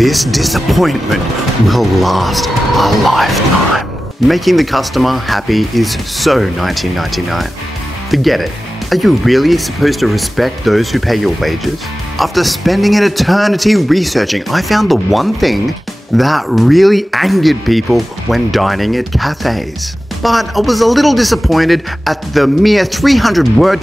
this disappointment will last a lifetime. Making the customer happy is so 1999. Forget it. Are you really supposed to respect those who pay your wages? After spending an eternity researching, I found the one thing that really angered people when dining at cafes. But I was a little disappointed at the mere 300 word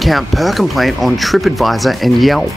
count per complaint on TripAdvisor and Yelp.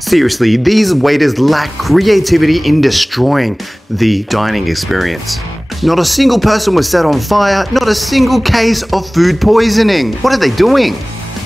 Seriously, these waiters lack creativity in destroying the dining experience. Not a single person was set on fire, not a single case of food poisoning. What are they doing?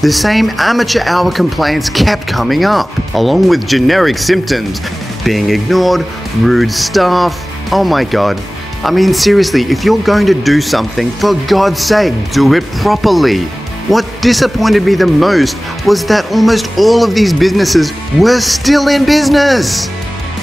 The same amateur hour complaints kept coming up, along with generic symptoms being ignored, rude staff. Oh my god. I mean, seriously, if you're going to do something, for God's sake, do it properly. What disappointed me the most was that almost all of these businesses were still in business.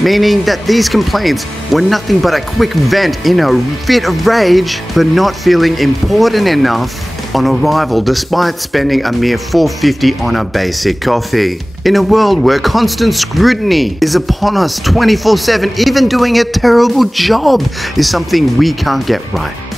Meaning that these complaints were nothing but a quick vent in a fit of rage for not feeling important enough on arrival despite spending a mere 450 on a basic coffee. In a world where constant scrutiny is upon us 24 7, even doing a terrible job is something we can't get right.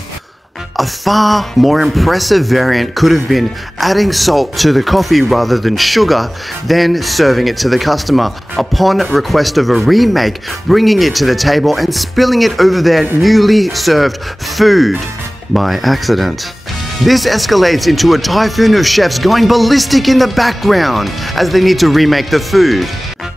A far more impressive variant could have been adding salt to the coffee rather than sugar, then serving it to the customer. Upon request of a remake, bringing it to the table and spilling it over their newly served food by accident. This escalates into a typhoon of chefs going ballistic in the background as they need to remake the food.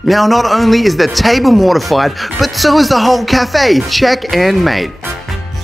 Now, not only is the table mortified, but so is the whole cafe. Check and mate.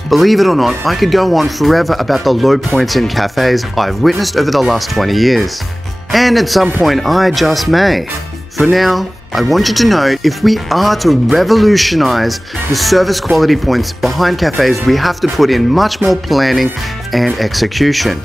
Believe it or not, I could go on forever about the low points in cafes I've witnessed over the last 20 years. And at some point, I just may. For now, I want you to know if we are to revolutionize the service quality points behind cafes, we have to put in much more planning and execution.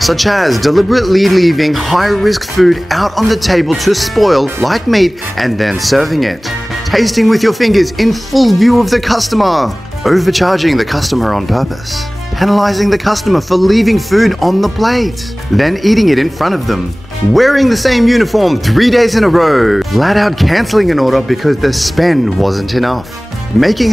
Such as deliberately leaving high risk food out on the table to spoil, like meat, and then serving it. Tasting with your fingers in full view of the customer. Overcharging the customer on purpose. Penalizing the customer for leaving food on the plate. Then eating it in front of them wearing the same uniform three days in a row, flat out cancelling an order because the spend wasn't enough, making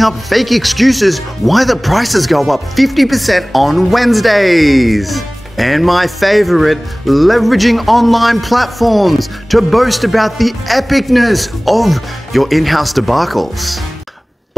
up fake excuses why the prices go up 50% on Wednesdays. And my favorite, leveraging online platforms to boast about the epicness of your in house debacles.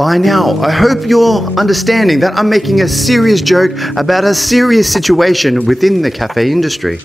By now, I hope you're understanding that I'm making a serious joke about a serious situation within the cafe industry.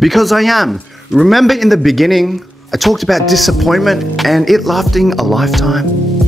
Because I am. Remember in the beginning, I talked about disappointment and it lasting a lifetime?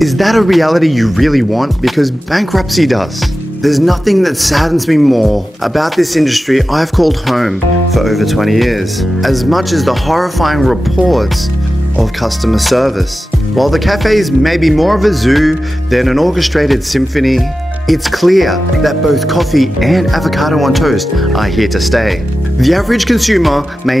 Is that a reality you really want? Because bankruptcy does. There's nothing that saddens me more about this industry I've called home for over 20 years, as much as the horrifying reports of customer service. While the cafes may be more of a zoo than an orchestrated symphony, it's clear that both coffee and avocado on toast are here to stay. The average consumer may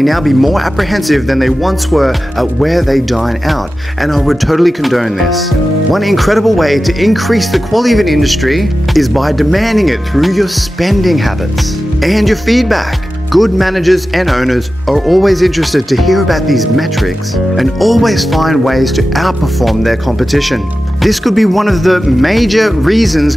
now be more apprehensive than they once were at where they dine out, and I would totally condone this. One incredible way to increase the quality of an industry is by demanding it through your spending habits and your feedback. Good managers and owners are always interested to hear about these metrics and always find ways to outperform their competition. This could be one of the major reasons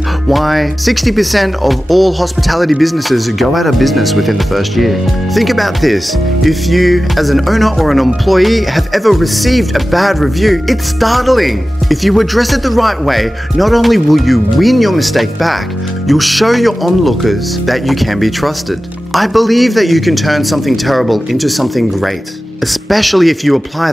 why 60% of all hospitality businesses go out of business within the first year. Think about this. If you, as an owner or an employee, have ever received a bad review, it's startling. If you address it the right way, not only will you win your mistake back, you'll show your onlookers that you can be trusted. I believe that you can turn something terrible into something great, especially if you apply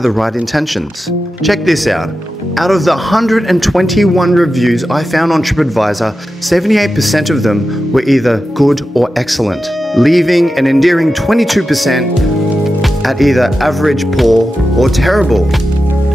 the right intentions. Check this out. Out of the 121 reviews I found on TripAdvisor, 78% of them were either good or excellent, leaving an endearing 22% at either average, poor, or terrible.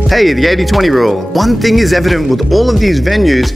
Hey, the 80 20 rule. One thing is evident with all of these venues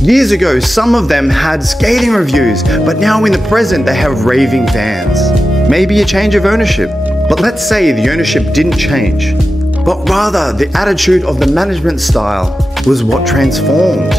Years ago, some of them had scathing reviews, but now in the present, they have raving fans. Maybe a change of ownership. But let's say the ownership didn't change but rather the attitude of the management style was what transformed.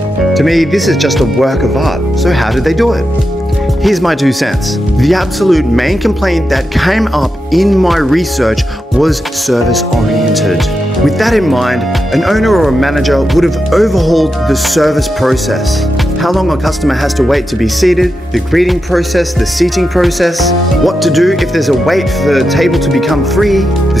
To me, this is just a work of art, so how did they do it? Here's my two cents. The absolute main complaint that came up in my research was service oriented. With that in mind, an owner or a manager would have overhauled the service process. How long a customer has to wait to be seated, the greeting process, the seating process, what to do if there's a wait for the table to become free, the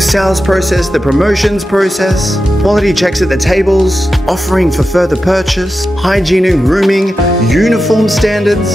sales process, the promotions process, quality checks at the tables, offering for further purchase, hygiene and grooming, uniform standards,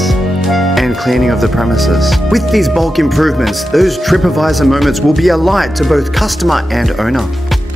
and cleaning of the premises. With these bulk improvements, those TripAdvisor moments will be a light to both customer and owner.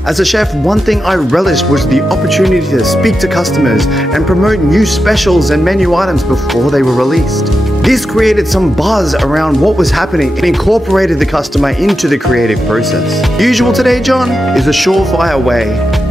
As a chef, one thing I relished was the opportunity to speak to customers and promote new specials and menu items before they were released. This created some buzz around what was happening and incorporated the customer into the creative process. Usual today, John, is a surefire way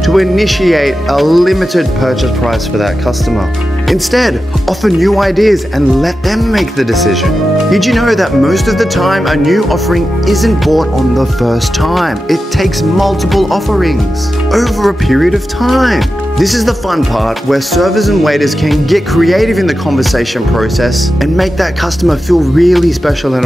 to initiate a limited purchase price for that customer. Instead, offer new ideas and let them make the decision. Did you know that most of the time a new offering isn't bought on the first time? It takes multiple offerings over a period of time. This is the fun part where servers and waiters can get creative in the conversation process and make that customer feel really special and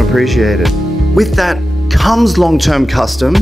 appreciated. With that comes long term custom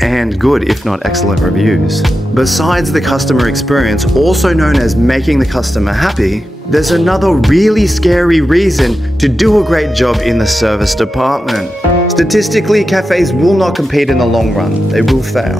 and good, if not excellent, reviews. Besides the customer experience, also known as making the customer happy, there's another really scary reason to do a great job in the service department. Statistically, cafes will not compete in the long run, they will fail.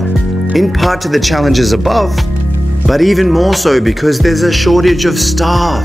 In part to the challenges above, but even more so because there's a shortage of staff.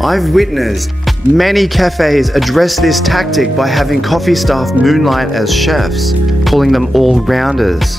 I've witnessed Many cafes address this tactic by having coffee staff moonlight as chefs, calling them all rounders.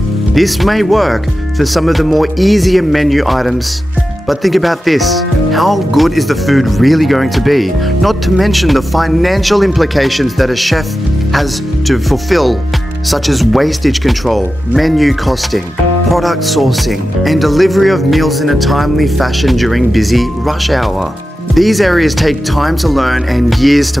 This may work for some of the more easier menu items, but think about this how good is the food really going to be? Not to mention the financial implications that a chef has to fulfill, such as wastage control, menu costing, product sourcing, and delivery of meals in a timely fashion during busy rush hour. These areas take time to learn and years to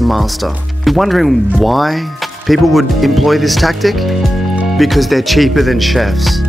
master. You're wondering why people would employ this tactic? Because they're cheaper than chefs.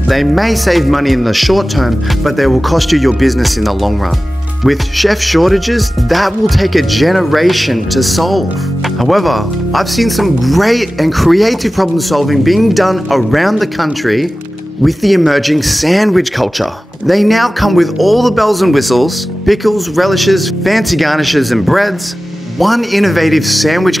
They may save money in the short term, but they will cost you your business in the long run. With chef shortages, that will take a generation to solve. However, I've seen some great and creative problem solving being done around the country with the emerging sandwich culture. They now come with all the bells and whistles, pickles, relishes, fancy garnishes, and breads. One innovative sandwich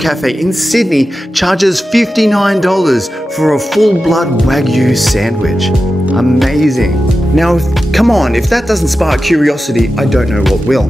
cafe in Sydney charges $59 for a full blood Wagyu sandwich. Amazing. Now, come on, if that doesn't spark curiosity, I don't know what will.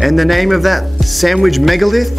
And the name of that sandwich megalith?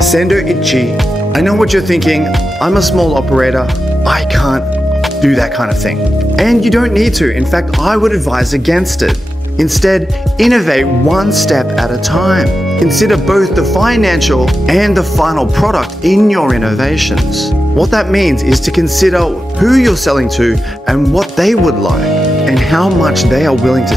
Sendo Ichi. I know what you're thinking. I'm a small operator. I can't do that kind of thing. And you don't need to. In fact, I would advise against it. Instead, innovate one step at a time. Consider both the financial and the final product in your innovations. What that means is to consider who you're selling to and what they would like, and how much they are willing to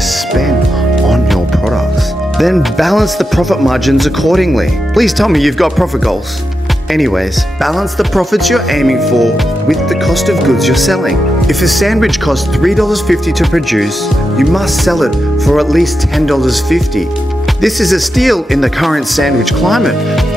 spend on your products. Then balance the profit margins accordingly. Please tell me you've got profit goals. Anyways, balance the profits you're aiming for with the cost of goods you're selling. If a sandwich costs $3.50 to produce, you must sell it for at least $10.50. This is a steal in the current sandwich climate.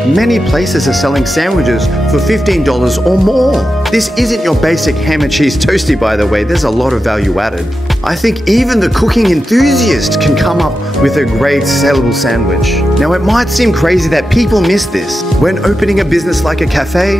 Many places are selling sandwiches for $15 or more. This isn't your basic ham and cheese toasty, by the way, there's a lot of value added. I think even the cooking enthusiast can come up with a great sellable sandwich. Now, it might seem crazy that people miss this. When opening a business like a cafe,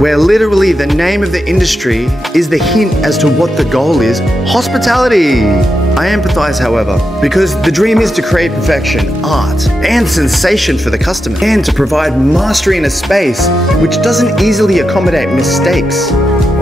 where literally the name of the industry is the hint as to what the goal is hospitality. I empathize, however, because the dream is to create perfection, art, and sensation for the customer, and to provide mastery in a space which doesn't easily accommodate mistakes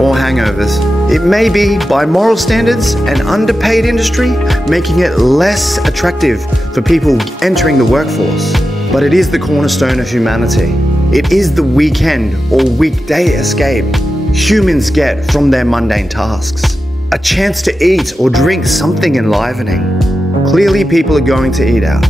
or hangovers. It may be, by moral standards, an underpaid industry, making it less attractive for people entering the workforce. But it is the cornerstone of humanity. It is the weekend or weekday escape humans get from their mundane tasks. A chance to eat or drink something enlivening. Clearly, people are going to eat out.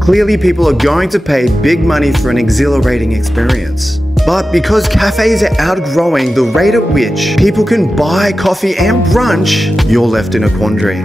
Clearly, people are going to pay big money for an exhilarating experience. But because cafes are outgrowing the rate at which people can buy coffee and brunch, you're left in a quandary.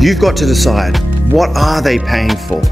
You've got to decide what are they paying for?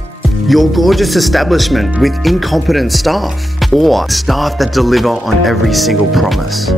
Your gorgeous establishment with incompetent staff or staff that deliver on every single promise.